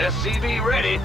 SCV ready.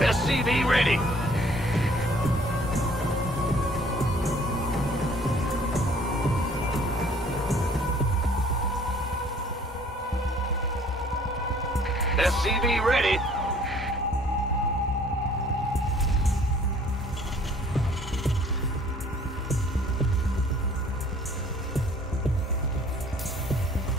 SCV ready. SCV ready.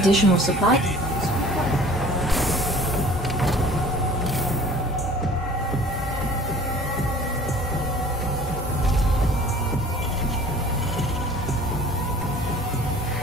Additional supply.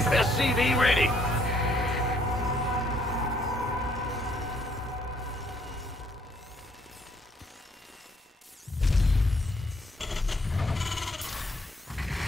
SCV ready.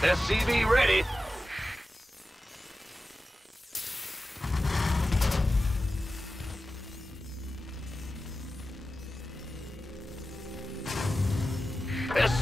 SCV ready.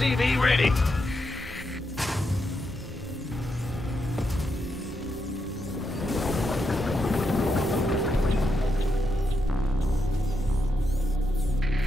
SCV ready.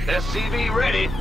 SCV ready.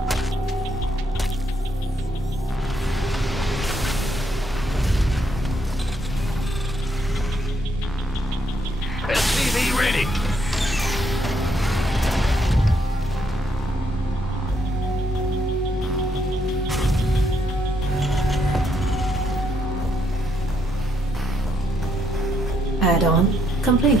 Complete.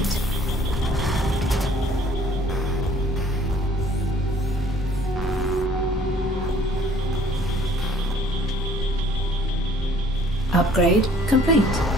Upgrade complete.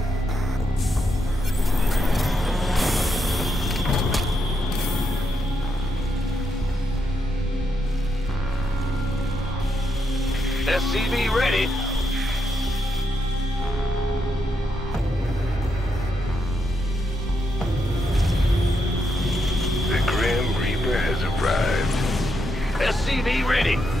SCV ready.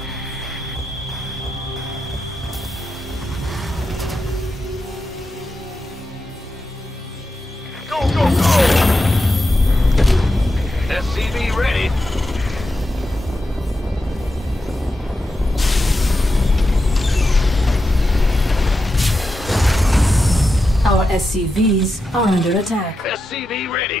SCVs are under attack. SCV ready.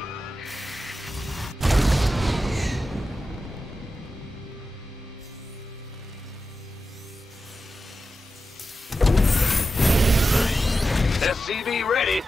SCV ready.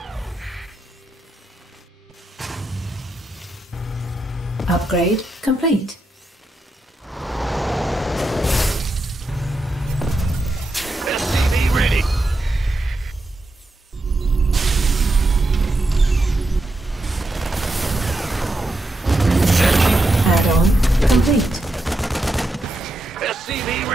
Upgrade complete.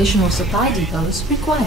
Additional supply depots required.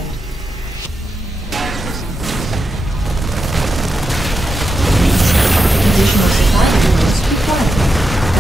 Additional supply depots required.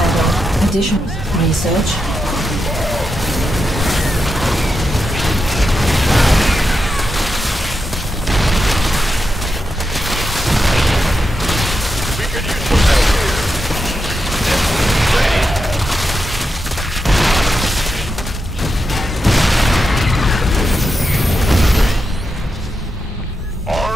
Add additional research.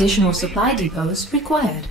Additional supply depots required.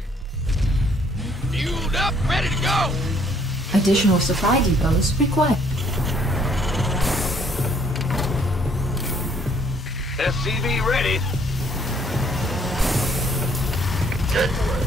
Fueled up, ready to go. Additional supply depots required. SCV ready. Gangway,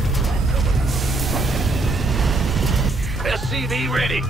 SCV ready.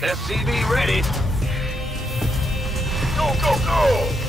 SCV ready. go, go, go!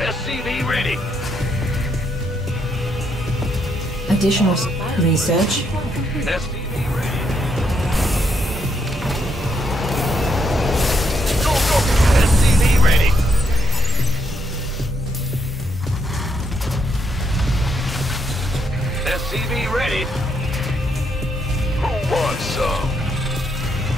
SCV ready. Additional research. SCV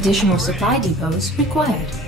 Additional supply depots required.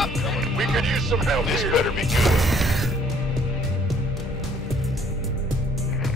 Up. We could use some help. This better be good.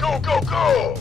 Go, go, go!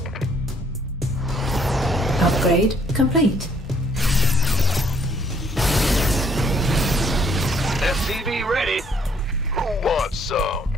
Upgrade complete. SCV ready. Who wants some?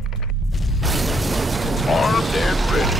Armed and ready.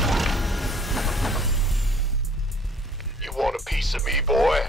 You want a piece of me, boy?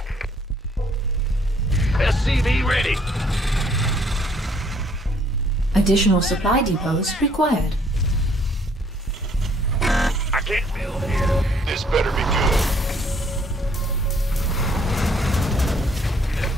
SCV ready. Additional supply depots required. I can't feel This better be good.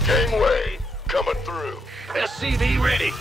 Gangway, coming through. SCV ready.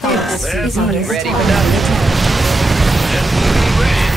SCV is Ready for under attack. SCV ready.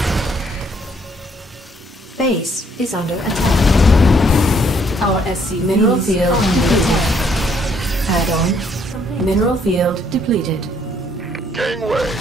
Base is under attack. Our SCV mineral field depleted. Add-on. Mineral field depleted. Gangway,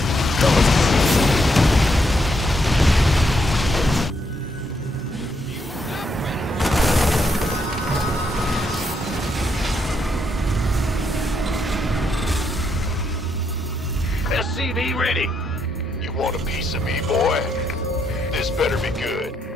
SCV ready. You want a piece of me, boy? This better be good.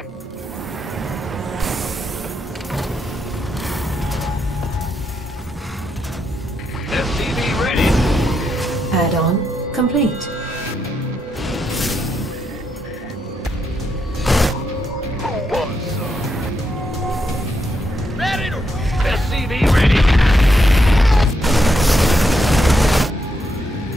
Ready.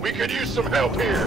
We could use some help here.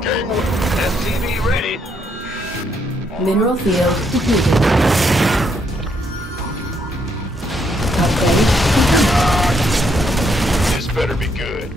Game one SCV ready. Mineral field depleted. Better be good.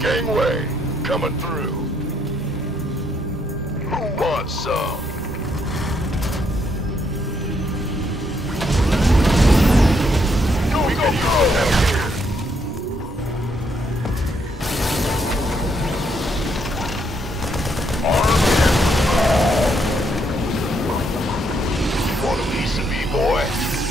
Gangway, coming through.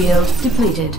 Field depleted.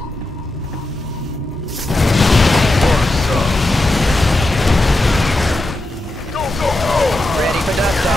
Go, go, go! Ready for dust.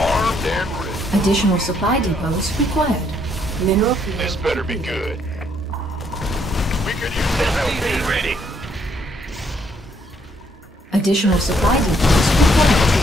Armed. Additional supply depots required. Mineral field This better be good. We could use some help SCV here. ready. Additional supply depots required.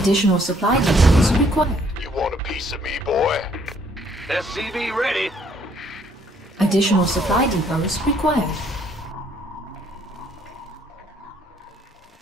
Additional supply depots required. You want a piece of me, boy? SCV ready. Additional supply depots required.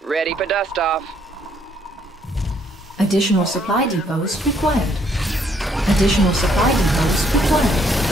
Ready for dust off. Additional supply depots required. Additional supply depots required.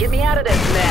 Get me out of this mess.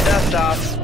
For dust off.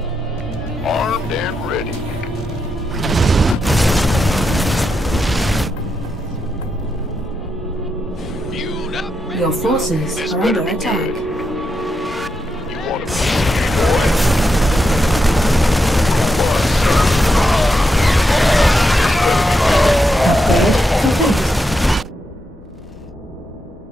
Armed and ready. Fueled up. Ready Your forces are under attack. good.